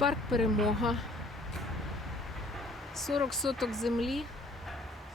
Парк Перемога. 40 соток землі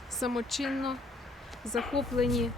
самочинно захоплені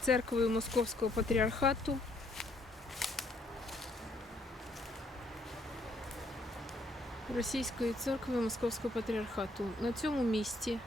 церквою Московського патріархату. Російської церкви Московського патріархату. На цьому місці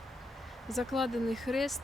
закладений хрест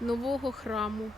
нового храму,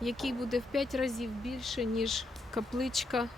який буде в 5 разів більше, ніж капличка,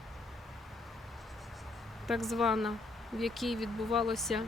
так звана, в якій відбувалося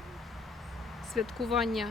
святкування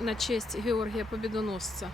на честь Георгія Побідоносця.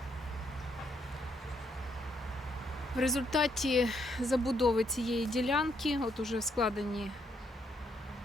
В результаті забудови цієї ділянки, от уже складені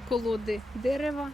колоди дерева,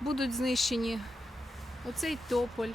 будуть знищені оцей тополь,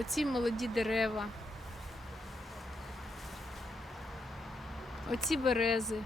оці молоді дерева, оці берези.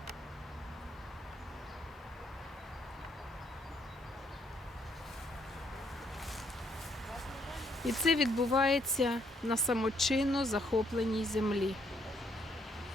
І це відбувається на самочинно захопленій землі,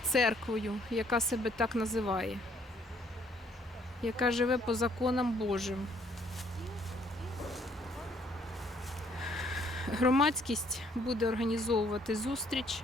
церквою, яка себе так називає, яка живе по законам Божим. Громадськість буде організовувати зустріч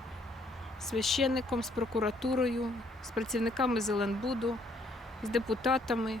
з священником, з прокуратурою, з працівниками Зеленбуду, з депутатами.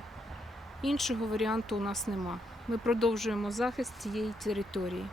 Іншого варіанту у нас нема. Ми продовжуємо захист цієї території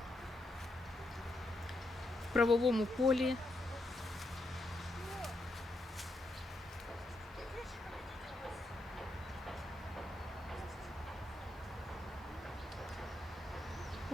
правовому полі.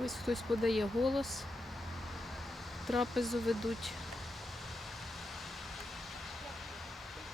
Ось хтось подає голос, трапезу ведуть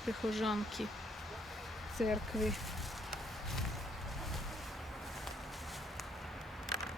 прихожанки церкви.